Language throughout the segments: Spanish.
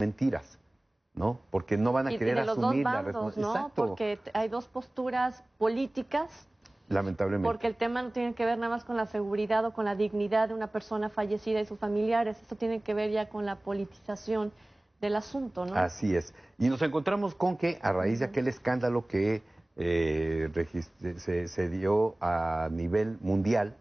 mentiras, ¿no? Porque no van a Y querer de los asumir dos la bandos, responsabilidad. ¿no? Porque hay dos posturas políticas, Lamentablemente. porque el tema no tiene que ver nada más con la seguridad o con la dignidad de una persona fallecida y sus familiares. Esto tiene que ver ya con la politización del asunto, ¿no? Así es. Y nos encontramos con que a raíz de aquel escándalo que eh, se, se dio a nivel mundial,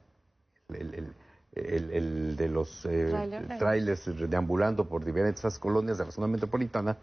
el, el- el- el de los eh, trailers. deambulando por diversas colonias de la zona metropolitana,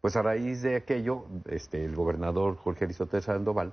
pues a raíz de aquello, este, el gobernador Jorge Aristóteles Sandoval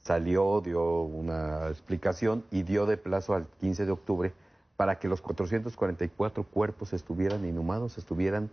salió, dio una explicación y dio de plazo al 15 de octubre para que los 444 cuerpos estuvieran inhumados, estuvieran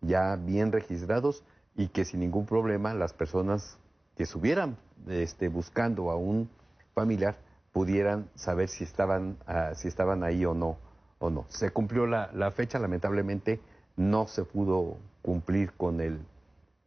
ya bien registrados y que sin ningún problema las personas que estuvieran este, buscando a un familiar pudieran saber si estaban, ah, si estaban ahí o no, o no. Se cumplió la, la fecha, lamentablemente no se pudo cumplir con el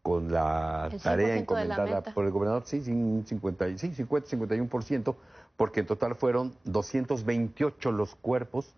con la El 100% tarea la encomendada por el gobernador, sí, sí, un 50, y- sí, 50, 51%, porque en total fueron 228 los cuerpos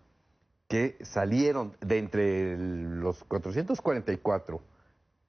que salieron de entre los 444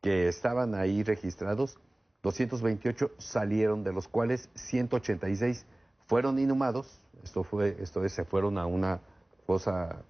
que estaban ahí registrados, 228 salieron, de los cuales 186 fueron inhumados. Esto fue, esto es, se fueron a una fosa.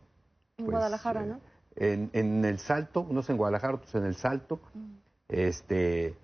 en pues, Guadalajara, eh, ¿no? En, en el Salto, unos en Guadalajara, otros en el Salto. Este,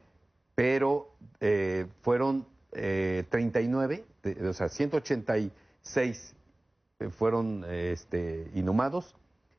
pero eh, fueron eh, 39, de- o sea, 186 eh, fueron este, inhumados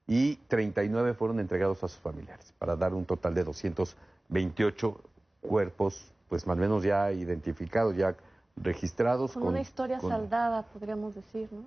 y 39 fueron entregados a sus familiares, para dar un total de 228 cuerpos, pues más o menos ya identificados, ya registrados. Con, una historia con- saldada, podríamos decir, ¿no?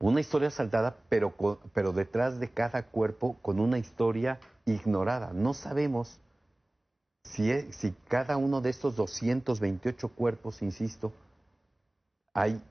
Una historia saldada, pero, con- pero detrás de cada cuerpo con una historia ignorada. No sabemos si, es- si cada uno de estos 228 cuerpos, insisto, hay,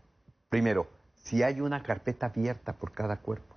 primero, si hay una carpeta abierta por cada cuerpo.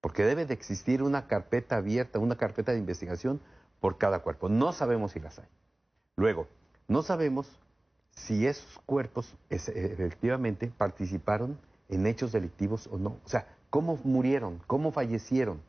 Porque debe de existir una carpeta abierta, una carpeta de investigación por cada cuerpo. No sabemos si las hay. Luego, no sabemos si esos cuerpos efectivamente participaron en hechos delictivos o no. O sea, cómo murieron, cómo fallecieron.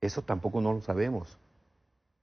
Eso tampoco no lo sabemos.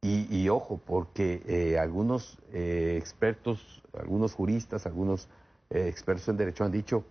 Y, y ojo, porque eh, algunos eh, expertos, algunos juristas, algunos eh, expertos en derecho han dicho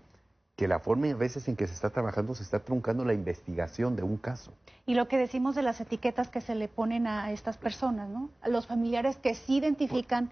que la forma a veces en que se está trabajando se está truncando la investigación de un caso. Y lo que decimos de las etiquetas que se le ponen a estas personas, ¿no? A los familiares que sí identifican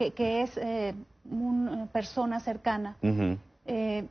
que, que es eh, una persona cercana. Eh,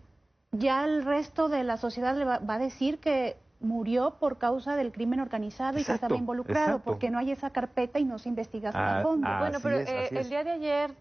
ya el resto de la sociedad le va, va a decir que murió por causa del crimen organizado y que estaba involucrado, exacto. porque no hay esa carpeta y no se investiga Ah, a fondo. ah, Bueno, pero es, eh, el día de ayer,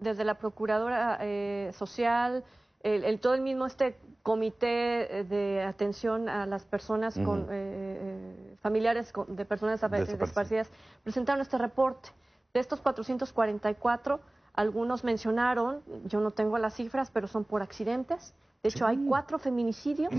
desde la Procuradora eh, Social, el, el- todo el mismo este comité eh, de atención a las personas con eh, eh, familiares con- de personas desaparecidas, presentaron este reporte. De estos 444, algunos mencionaron, yo no tengo las cifras, pero son por accidentes. De hecho, hay cuatro feminicidios.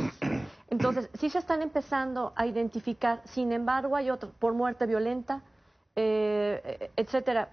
Entonces, sí se están empezando a identificar. Sin embargo, hay otros por muerte violenta, eh, etcétera.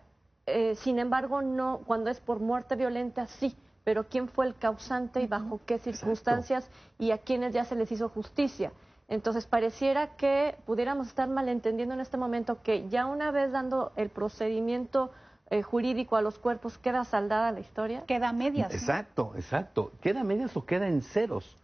Eh, sin embargo, no, cuando es por muerte violenta, sí. Pero quién fue el causante y bajo qué circunstancias y a quienes ya se les hizo justicia. Entonces, pareciera que pudiéramos estar malentendiendo en este momento que ya una vez dando el procedimiento eh, jurídico a los cuerpos, queda saldada la historia. Queda medias. ¿no? Exacto, exacto. ¿Queda medias o queda en ceros?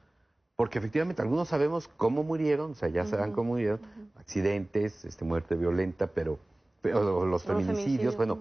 Porque efectivamente algunos sabemos cómo murieron, o sea, ya saben cómo murieron, accidentes, este, muerte violenta, pero, pero los Los feminicidios, feminicidios, bueno,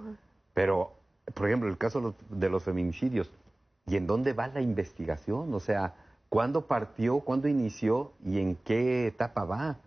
pero, por ejemplo, el caso de los- de los feminicidios, ¿y en dónde va la investigación? O sea, ¿cuándo partió, cuándo inició y en qué etapa va?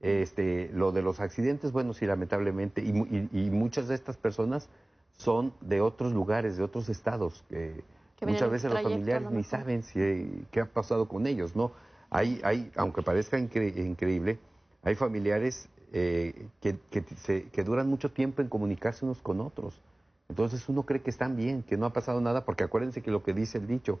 Este, lo de los accidentes, bueno, sí, lamentablemente, y, y- y muchas de estas personas son de otros lugares, de otros estados, que, muchas veces los lo familiares ni saben si, qué ha pasado con ellos, ¿no? Hay, hay aunque parezca incre- increíble, hay familiares eh, que, que se- que duran mucho tiempo en comunicarse unos con otros. Entonces uno cree que están bien, que no ha pasado nada, porque acuérdense que lo que dice el dicho,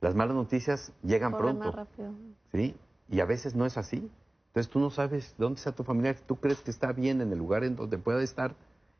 las malas noticias llegan Corre pronto. más rápido. ¿sí? Y a veces no es así. Entonces tú no sabes dónde está tu familiar, tú crees que está bien en el lugar en donde pueda estar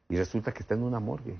y resulta que está en una morgue.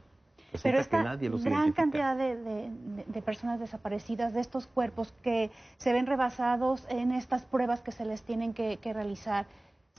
Resulta Pero que nadie los gran identifica. cantidad de, de- de- de personas desaparecidas, de estos cuerpos que se ven rebasados en estas pruebas que se les tienen que, que realizar,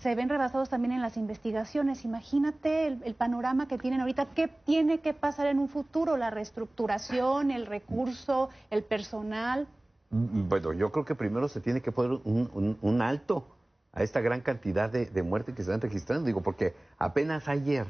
se ven rebasados también en las investigaciones. Imagínate el, panorama que tienen ahorita, qué tiene que pasar en un futuro, la reestructuración, el recurso, el personal. Mm, bueno, yo creo que primero se tiene que poner un, alto a esta gran cantidad de, de muertes que se están registrando, digo, porque apenas ayer,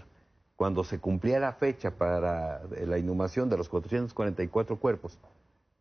cuando se cumplía la fecha para la inhumación de los 444 cuerpos,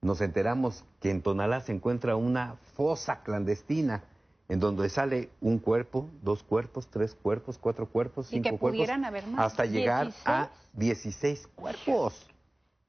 nos enteramos que en Tonalá se encuentra una fosa clandestina en donde sale un cuerpo, dos cuerpos, tres cuerpos, cuatro cuerpos, cinco y que cuerpos, pudieran haber más. hasta llegar a 16 cuerpos.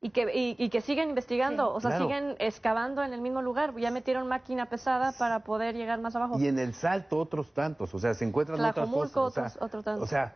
Y que, y, que siguen investigando, o sea, siguen excavando en el mismo lugar. Ya metieron máquina pesada para poder llegar más abajo. Y en el salto otros tantos, o sea, se encuentran otras cosas. O sea, otro tanto. o sea,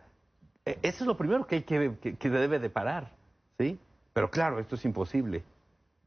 e, eso es lo primero que, hay que, que debe de parar, ¿sí? Pero claro, esto es imposible.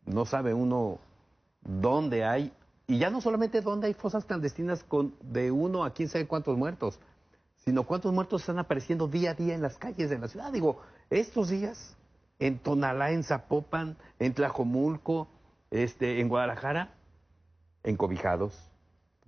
No sabe uno dónde hay y ya no solamente dónde hay fosas clandestinas con de uno a quién sabe cuántos muertos, sino cuántos muertos están apareciendo día a día en las calles de la ciudad. Digo, estos días, en Tonalá, en Zapopan, en Tlajomulco, este, en Guadalajara, encobijados,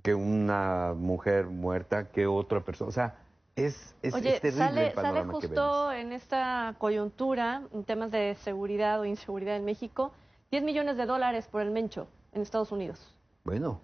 que una mujer muerta, que otra persona. O sea, es, es, Oye, terrible sale, el sale justo en esta coyuntura, en temas de seguridad o inseguridad en México, 10 millones de dólares por el Mencho en Estados Unidos. Bueno,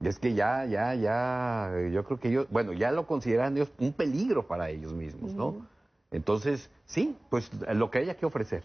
es que ya, ya, ya, yo creo que ellos, bueno, ya lo consideran ellos un peligro para ellos mismos, ¿no? Entonces, sí, pues lo que haya que ofrecer.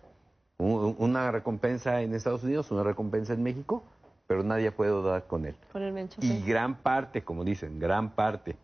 una recompensa en Estados Unidos, una recompensa en México, pero nadie puede dar con él. Con el mencho, y gran parte, como dicen, gran parte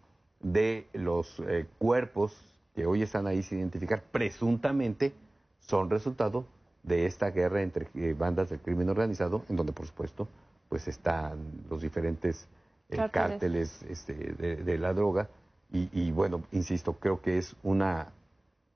de los eh, cuerpos que hoy están ahí sin identificar, presuntamente son resultado de esta guerra entre eh, bandas del crimen organizado, en donde, por supuesto, pues están los diferentes eh, cárteles, este, de, la droga. Y, bueno, insisto, creo que es una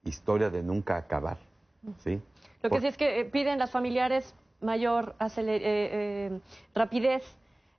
historia de nunca acabar. ¿sí? Lo que sí es que eh, piden las familiares mayor eh, rapidez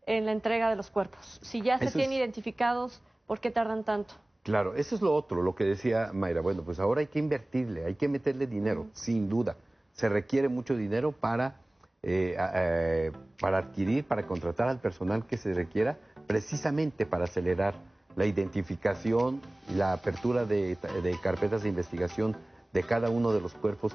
en la entrega de los cuerpos. Si ya se tienen identificados, ¿por qué tardan tanto? Claro, eso es lo otro, lo que decía Mayra. Bueno, pues ahora hay que invertirle, hay que meterle dinero, sin duda. Se requiere mucho dinero para eh, eh, para adquirir, para contratar al personal que se requiera, precisamente para acelerar la identificación y la apertura de, carpetas de investigación de cada uno de los cuerpos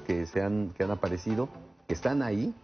que, se han, que han aparecido, que están ahí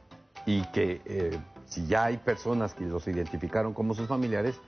y que eh, si ya hay personas que los identificaron como sus familiares,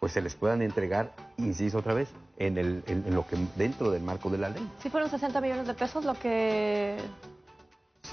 pues se les puedan entregar, insisto otra vez, en, el, en, lo que dentro del marco de la ley. Sí fueron 60 millones de pesos lo que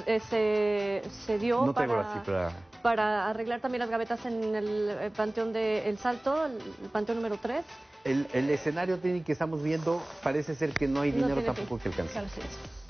se, se, dio para, para arreglar también las gavetas en el, eh, Panteón de El Salto, el, Panteón número 3. El, el, escenario que estamos viendo parece ser que no hay dinero tampoco que, alcance.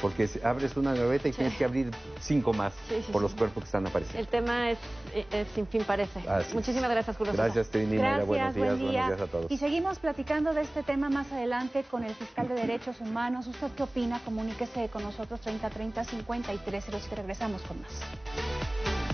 Porque abres una gaveta y tienes que abrir cinco más por los cuerpos que están apareciendo. El tema es, sin fin parece. Muchísimas gracias, Julio. Gracias, Trini. Gracias, buenos días, buenos días a todos. Y seguimos platicando de este tema más adelante con el fiscal de Derechos Humanos. ¿Usted qué opina? Comuníquese con nosotros 3030 53 los que regresamos con más.